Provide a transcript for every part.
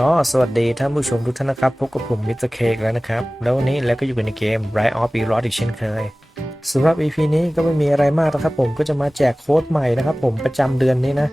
ก็สวัสดีท่านผู้ชมทุกท่านนะครับ พบกับผมมิสเตอร์เคกแล้วนะครับ แล้ววันนี้แล้วก็อยู่กันในเกม Rise of e r o d อีกเช่นเคยสำหรับ EP นี้ก็ไม่มีอะไรมากนะครับผมก็จะมาแจกโค้ดใหม่นะครับผมประจำเดือนนี้นะ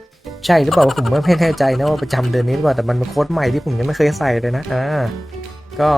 ใช่หรือเปล่าผมก็ไม่แน่ใจนะว่าประจำเดือนนี้หรือเปล่าแต่มันเป็นโค้ดใหม่ที่ผมยังไม่เคยใส่เลยนะอ่าก็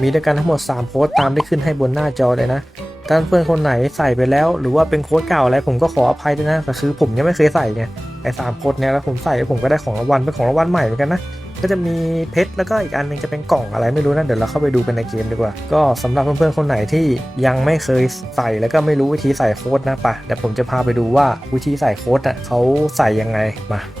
มีด้วยกันทั้งหมด 3 โค้ดตามที่ขึ้นให้บนหน้าจอเลยนะถ้านเพื่อนคนไหนใส่ไปแล้ว หรือว่าเป็นโค้ดเก่าอะไรผมก็ขออภัยด้วยนะแต่คือผมยังไม่เคยใส่ไงไอ้สามโค้ดเนี้ยแล้วผมใส่แล้วผมก็ได้ของรางวัลเป็นของรางวัลใหม่เหมือนกันนะ ก็จะมีเพชรแล้วก็อีกอันหนึงจะเป็นกล่องอะไรไม่รู้นะเดี๋ยวเราเข้าไปดูกันในเกมดีกว่า ก็สำหรับเพื่อนๆคนไหนที่ยังไม่เคยใส่แล้วก็ไม่รู้วิธีใส่โค้ดนะปะเดี๋ยวผมจะพาไปดูว่าวิธีใส่โค้ดอะเขาใส่ยังไงมาเ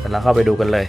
ดี๋ยวเราเข้าไปดูกันเลย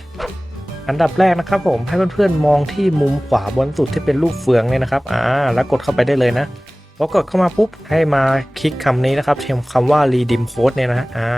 อันดับแรกนะครับผมให้เพื่อนๆมองที่มุมขวาบนสุดที่เป็นรูปเฟืองเนี่ยนะครับอ่าแล้วกดเข้าไปได้เลยนะพอกดเข้ามาปุ๊บให้มาคลิกคำนี้นะครับเทมคำว่า redeem code เนี่ยนะอ่า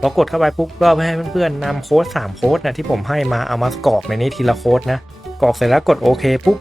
พอกดเข้าไปปุ๊บก็ให้เพื่อนๆนำโค้ด3โค้ดนะที่ผมให้มาเอามากรอกในนี้ทีละโค้ดนะกรอกเสร็จแล้วกดโอเคปุ๊บ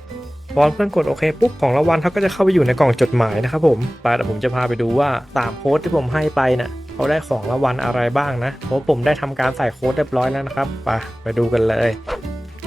พอเพื่อนกดโอเคปุ๊บของรางวัลเขาก็จะเข้าไปอยู่ในกล่องจดหมายนะครับผมไปเดี๋ยวผมจะพาไปดูว่า3โค้ดที่ผมให้ไปนะ่ะเขาได้ของรางวัลอะไรบ้างนะเพราะผมได้ทำการใส่โค้ดเรียบร้อยแล้วนะครับไปไปดูกันเลย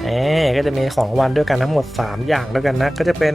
เอ๊ก็จะมีของรางวัลด้วยกันทั้งหมด 3 อย่างด้วยกันนะก็จะเป็น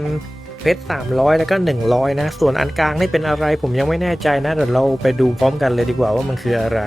เพชร300 แล้วก็ 100 นะ ส่วนอันกลางนี่เป็นอะไรผมยังไม่แน่ใจนะเดี๋ยวเราไปดูพร้อมกันเลยดีกว่าว่ามันคืออะไร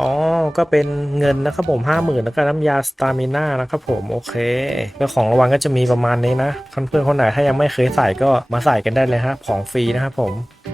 อ๋อ ก็เป็นเงินนะครับผมห้าหมื่นแล้วก็น้ำยาสตามิน่านะครับผม โอเคแล้วของรางวัลก็จะมีประมาณนี้นะเพื่อนๆคนไหนถ้ายังไม่เคยใส่ก็มาใส่กันได้เลยฮะ ของฟรีนะครับผม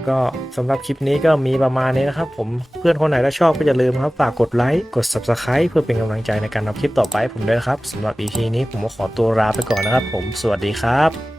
ก็สำหรับคลิปนี้ก็มีประมาณนี้นะครับผม เพื่อนคนไหนถ้าชอบก็อย่าลืมครับฝากกดไลค์ กด subscribe เพื่อเป็นกำลังใจในการทำคลิปต่อไปผมด้วยนะครับสำหรับ EP นี้ผมก็ขอตัวลาไปก่อนนะครับผม สวัสดีครับ